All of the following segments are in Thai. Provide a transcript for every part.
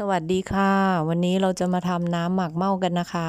สวัสดีค่ะ วันนี้เราจะมาทำน้ำหมักเม่ากันนะคะ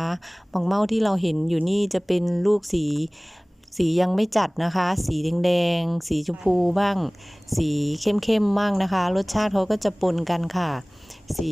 หมักเม่าที่เราเห็นอยู่นี่จะเป็นลูกสี สียังไม่จัดนะคะ สีแดงๆสีชมพูบ้าง สีเข้มๆบ้างนะคะ รสชาติเขาก็จะปนกันค่ะ สี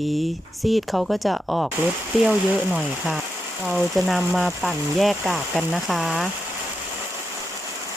ซีดเขาก็จะออกรสเปรี้ยวเยอะหน่อยค่ะ เราจะนำมาปั่นแยกกากกันนะคะ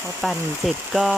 พอปั่นเสร็จก็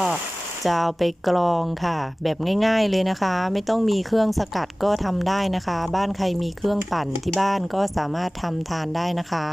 จะเอาไปกรองค่ะ แบบง่ายๆเลยนะคะ ไม่ต้องมีเครื่องสกัดก็ทำได้นะคะ บ้านใครมีเครื่องปั่นที่บ้านก็สามารถทำทานได้นะคะ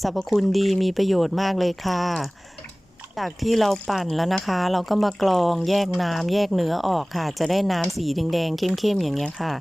สรรพคุณดีมีประโยชน์มากเลยค่ะ จากที่เราปั่นแล้วนะคะ เราก็มากรองแยกน้ำแยกเนื้อออกค่ะ จะได้น้ำสีแดงๆเข้มๆอย่างเงี้ยค่ะ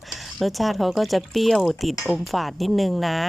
รสชาติเขาก็จะเปรี้ยวติดอมฝาดนิดนึงนะ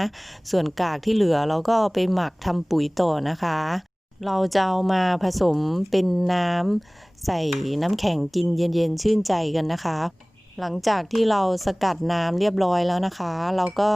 ส่วนกากที่เหลือเราก็เอาไปหมักทำปุ๋ยต่อนะคะ เราจะเอามาผสมเป็นน้ำใส่น้ำแข็งกินเย็นๆ ชื่นใจกันนะคะ หลังจากที่เราสกัดน้ำเรียบร้อยแล้วนะคะ เราก็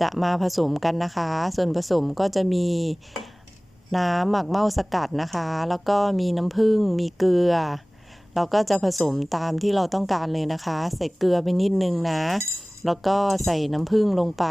จะมาผสมกันนะคะ ส่วนผสมก็จะมีน้ำหมักเม่าสกัดนะคะ แล้วก็มีน้ำผึ้งมีเกลือ เราก็จะผสมตามที่เราต้องการเลยนะคะ ใส่เกลือไปนิดนึงนะ แล้วก็ใส่น้ำผึ้งลงไป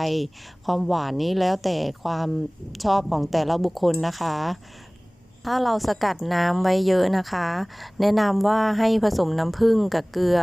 ความหวานนี้แล้วแต่ความชอบของแต่ละบุคคลนะคะ ถ้าเราสกัดน้ำไว้เยอะนะคะ แนะนำว่าให้ผสมน้ำผึ้งกับเกลือ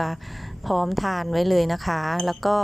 พร้อมทานไว้เลยนะคะ แล้วก็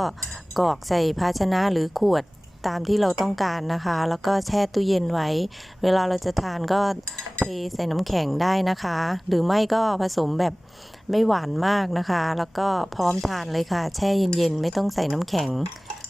กรอกใส่ภาชนะหรือขวดตามที่เราต้องการนะคะ แล้วก็แช่ตู้เย็นไว้ เวลาเราจะทานก็เทใส่น้ำแข็งได้นะคะ หรือไม่ก็ผสมแบบไม่หวานมากนะคะ แล้วก็พร้อมทานเลยค่ะ แช่เย็นๆ ไม่ต้องใส่น้ำแข็ง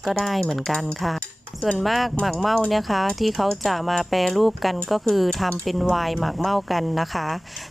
ก็ได้เหมือนกันค่ะ ส่วนมากหมักเม่าเนี่ยคะที่เขาจะมาแปรรูปกันก็คือทำเป็นไวน์หมักเม่ากันนะคะ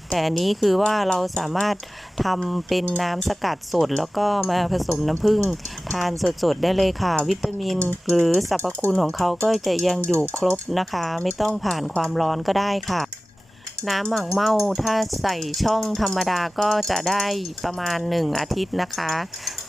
แต่อันนี้คือว่าเราสามารถทำเป็นน้ำสกัดสด แล้วก็มาผสมน้ำผึ้งทานสดๆได้เลยค่ะ วิตามิน หรือสรรพคุณของเขาก็จะยังอยู่ครบนะคะ ไม่ต้องผ่านความร้อนก็ได้ค่ะ น้ำหมักเมาถ้าใส่ช่องธรรมดาก็จะได้ประมาณ 1 อาทิตย์นะคะ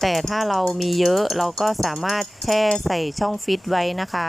แต่ถ้าเรามีเยอะเราก็สามารถแช่ใส่ช่องฟิตไว้นะคะ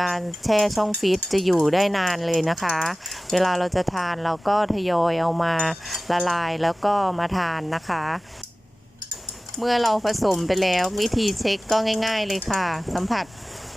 การแช่ช่องฟิตจะอยู่ได้นานเลยนะคะ เวลาเราจะทานเราก็ทยอยเอามาละลายแล้วก็มาทานนะคะเมื่อเราผสมไปแล้ววิธีเช็คก็ง่าย ๆ เลยค่ะ สัมผัส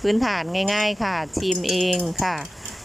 พื้นฐานง่าย ๆ ค่ะ ชิมเองค่ะ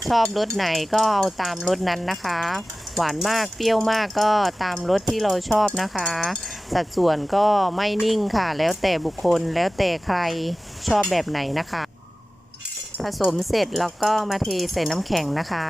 ชอบรสไหนก็เอาตามรสนั้นนะคะ หวานมากเปรี้ยวมากก็ตามรสที่เราชอบนะคะ สัดส่วนก็ไม่นิ่งค่ะ แล้วแต่บุคคลแล้วแต่ใครชอบแบบไหนนะคะ ผสมเสร็จแล้วก็มาเทใส่น้ำแข็งนะคะ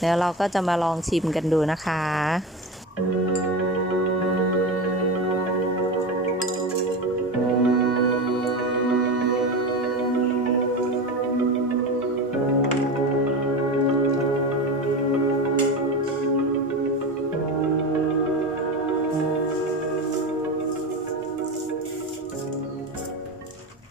แล้วเราก็จะมาลองชิมกันดูนะคะ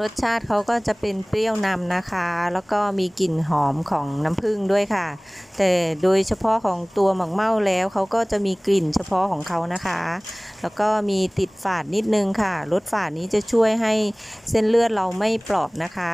รสชาติเขาก็จะเป็นเปรี้ยวนำนะคะ แล้วก็มีกลิ่นหอมของน้ำผึ้งด้วยค่ะ แต่โดยเฉพาะของตัวหมักเม่าแล้วเขาก็จะมีกลิ่นเฉพาะของเขานะคะ แล้วก็มีติดฝาดนิดนึงค่ะรสฝาดนี้จะช่วยให้เส้นเลือดเราไม่ปราะนะคะ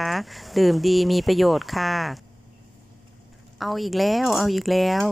ดื่มดีมีประโยชน์ค่ะ เอาอีกแล้วเอาอีกแล้ว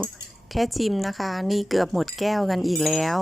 แค่ชิมนะคะ นี่เกือบหมดแก้วกันอีกแล้ว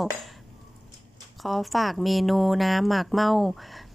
ขอฝากเมนูน้ำหมักเมา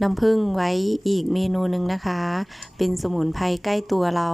น้ำผึ้งไว้อีกเมนูหนึ่งนะคะ เป็นสมุนไพรใกล้ตัวเรา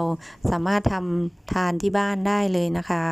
สามารถทำทานที่บ้านได้เลยนะคะ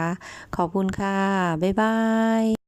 ขอบคุณค่ะ บ๊ายบาย